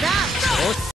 だ